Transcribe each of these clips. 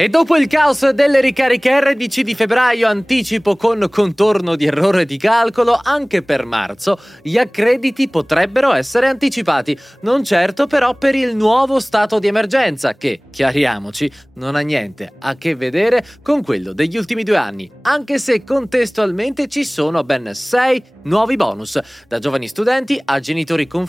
E dopo il caos delle ricariche RDC di febbraio, anticipo con contorno di errore di calcolo, anche per marzo gli accrediti potrebbero essere anticipati, non certo però per il nuovo stato di emergenza che, chiariamoci, non ha niente a che vedere con quello degli ultimi due anni, anche se contestualmente ci sono ben sei nuovi bonus, da giovani studenti a genitori con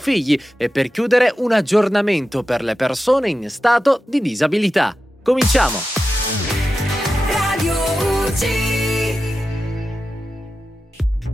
figli e per chiudere un aggiornamento per le persone in stato di disabilità. Cominciamo! Radio UG.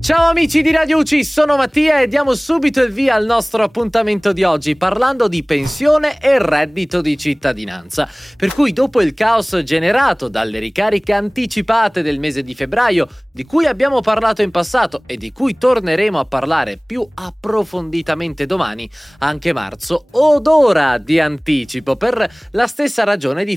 Ciao amici di Radio UC, sono Mattia e diamo subito il via al nostro appuntamento di oggi parlando di pensione e reddito di cittadinanza. Per cui dopo il caos generato dalle ricariche anticipate del mese di febbraio, di cui abbiamo parlato in passato e di cui torneremo a parlare più approfonditamente domani, anche marzo odora di anticipo per la stessa ragione di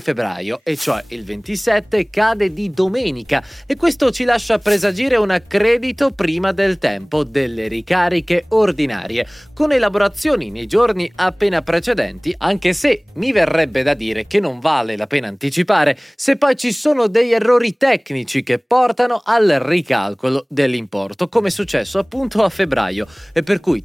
febbraio, e cioè il 27 cade di domenica e questo ci lascia presagire un accredito prima del tempo delle ricariche ordinarie, con elaborazioni nei giorni appena precedenti, anche se mi verrebbe da dire che non vale la pena anticipare se poi ci sono degli errori tecnici che portano al ricalcolo dell'importo, come è successo appunto a febbraio, e per cui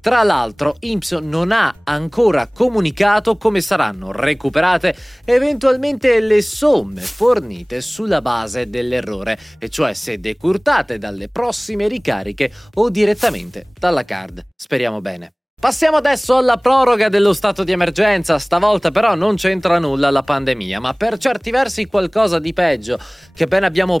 tra l'altro INPS non ha ancora comunicato come saranno recuperate eventualmente le somme fornite sulla base dell'errore, e cioè se decurtate dalle prossime ricariche o direttamente dalla card. Speriamo bene. Passiamo adesso alla proroga dello stato di emergenza, stavolta però non c'entra nulla la pandemia, ma per certi versi qualcosa di peggio che ben abbiamo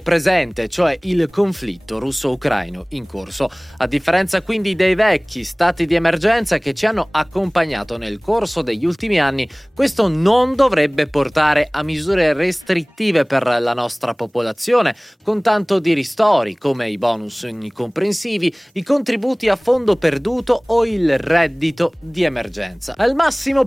presente, cioè il conflitto russo-ucraino in corso. A differenza quindi dei vecchi stati di emergenza che ci hanno accompagnato nel corso degli ultimi anni, questo non dovrebbe portare a misure restrittive per la nostra popolazione, con tanto di ristori come i bonus incomprensivi, i contributi a fondo perduto o il reddito reddito di emergenza. Al massimo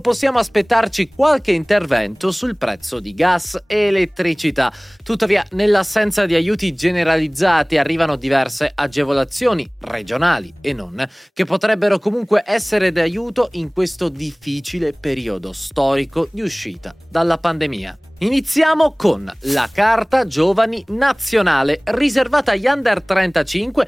possiamo aspettarci qualche intervento sul prezzo di gas e elettricità. Tuttavia, nell'assenza di aiuti generalizzati arrivano diverse agevolazioni regionali e non, che potrebbero comunque essere d'aiuto in questo difficile periodo storico di uscita dalla pandemia. Iniziamo con la carta giovani nazionale riservata agli under 35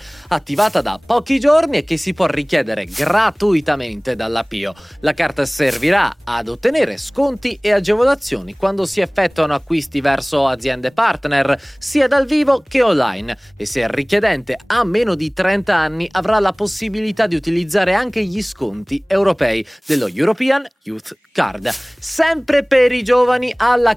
attivata da pochi giorni e che si può richiedere gratuitamente dalla Pio. La carta servirà ad ottenere sconti e agevolazioni quando si effettuano acquisti verso aziende partner sia dal vivo che online e se il richiedente ha meno di 30 anni avrà la possibilità di utilizzare anche gli sconti europei dello European Youth Card. Sempre per i giovani alla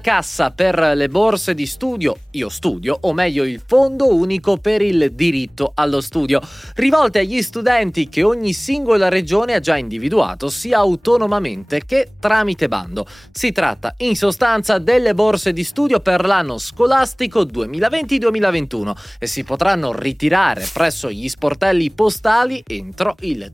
cassa per le borse di studio, io studio, o meglio il Fondo Unico per il diritto allo studio, rivolte agli studenti che ogni singola regione ha già individuato sia autonomamente che tramite bando. Si tratta in sostanza delle borse di studio per l'anno scolastico 2020-2021 e si potranno ritirare presso gli sportelli postali entro il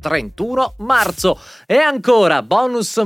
31 marzo. E ancora bonus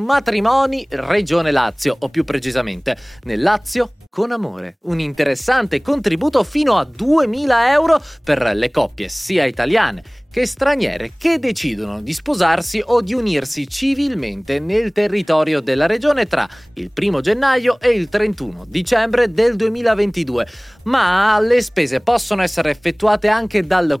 matrimoni Regione Lazio, o più precisamente nel Lazio, con amore. Un interessante contributo fino a 2000 euro per le coppie sia italiane che straniere che decidono di sposarsi o di unirsi civilmente nel territorio della regione tra il 1 gennaio e il 31 dicembre del 2022, ma le spese possono essere effettuate anche dal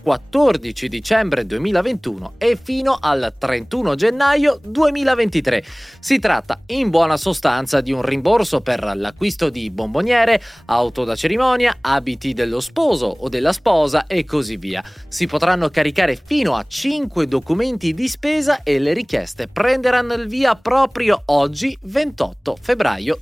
14 dicembre 2021 e fino al 31 gennaio 2023. Si tratta in buona sostanza di un rimborso per l'acquisto di bomboniere, auto da cerimonia, abiti dello sposo o della sposa e così via. Si potranno caricare fino a 5 documenti di spesa e le richieste prenderanno il via proprio oggi 28 febbraio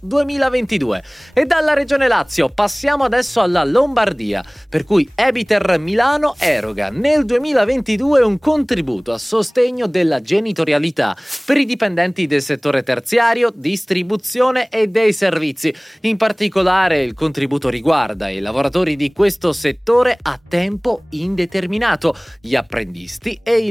2022. E dalla regione Lazio passiamo adesso alla Lombardia, per cui Ebiter Milano eroga nel 2022 un contributo a sostegno della genitorialità per i dipendenti del settore terziario, distribuzione e dei servizi. In particolare il contributo riguarda i lavoratori di questo settore a tempo indeterminato, gli apprendisti e i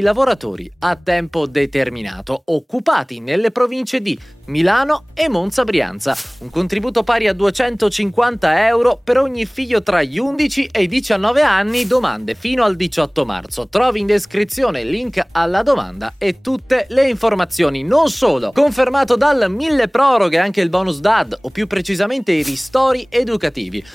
lavoratori a tempo determinato occupati nelle province di Milano e Monza Brianza. Un contributo pari a 250 euro per ogni figlio tra gli 11 e i 19 anni, domande fino al 18 marzo. Trovi in descrizione il link alla domanda e tutte le informazioni. Non solo, confermato dal mille proroghe anche il bonus DAD o più precisamente i ristori educativi,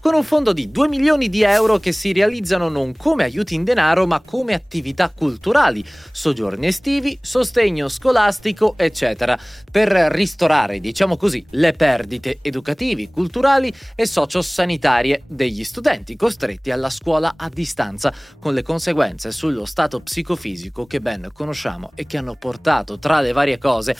con un fondo di 2 milioni di euro che si realizzano non come aiuti in denaro ma come attività culturali, soggiorni estivi, sostegno scolastico, eccetera, per ristorare, diciamo così, le perdite educativi, culturali e sociosanitarie degli studenti costretti alla scuola a distanza, con le conseguenze sullo stato psicofisico che ben conosciamo e che hanno portato, tra le varie cose,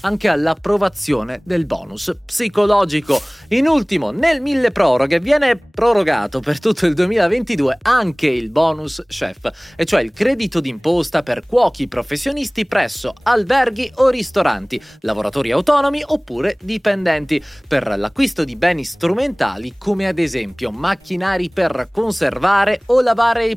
anche all'approvazione del bonus psicologico. In ultimo, nel mille proroghe viene prorogato per tutto il 2022 anche il bonus chef, e cioè il credito d'imposta per cuochi professionisti presso alberghi o ristoranti, lavoratori autonomi oppure dipendenti, per l'acquisto di beni strumentali come ad esempio macchinari per conservare o lavare i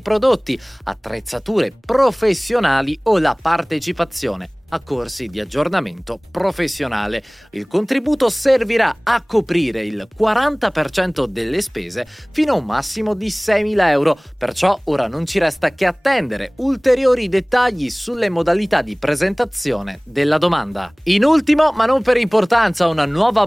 prodotti, attrezzature professionali o la partecipazione a corsi di aggiornamento professionale. Il contributo servirà a coprire il 40% delle spese fino a un massimo di 6.000 euro, perciò ora non ci resta che attendere ulteriori dettagli sulle modalità di presentazione della domanda. In ultimo, ma non per importanza, una nuova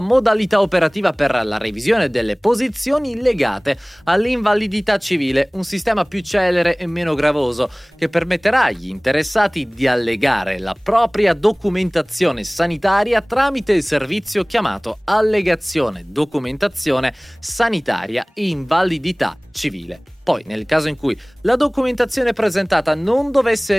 modalità operativa per la revisione delle posizioni legate all'invalidità civile, un sistema più celere e meno gravoso che permetterà agli interessati di allegare la propria documentazione sanitaria tramite il servizio chiamato Allegazione Documentazione Sanitaria Invalidità Civile. Poi, nel caso in cui la documentazione presentata non dovesse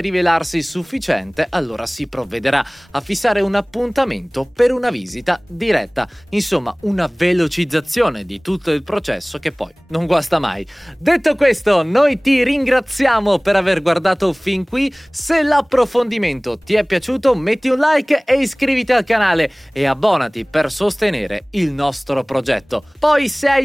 rivelarsi sufficiente, allora si provvederà a fissare un appuntamento per una visita diretta. Insomma, una velocizzazione di tutto il processo che poi non guasta mai. Detto questo, noi ti ringraziamo per aver guardato fin qui. Se l'approfondimento ti è piaciuto, metti un like e iscriviti al canale e abbonati per sostenere il nostro progetto. Poi, se hai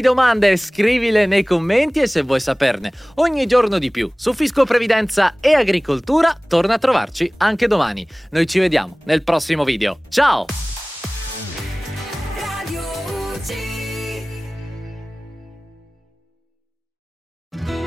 domande, scrivile nei commenti e se vuoi saperne ogni giorno di più su Fisco Previdenza e Agricoltura, torna a trovarci anche domani. Noi ci vediamo nel prossimo video. Ciao!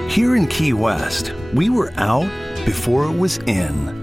Here in Key West, we were out before it was in.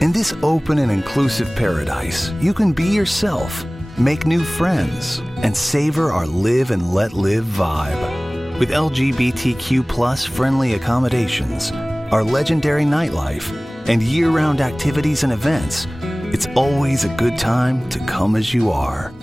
In this open and inclusive paradise, you can be yourself, make new friends, and savor our live and let live vibe. With LGBTQ plus friendly accommodations, our legendary nightlife, and year round activities and events, it's always a good time to come as you are.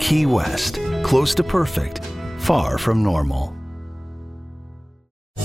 Key West, close to perfect, far from normal.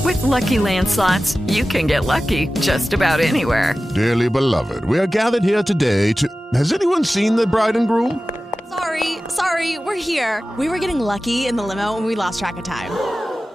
With Lucky Land slots, you can get lucky just about anywhere. Dearly beloved, we are gathered here today to. Has anyone seen the bride and groom? Sorry, sorry, we're here. We were getting lucky in the limo and we lost track of time.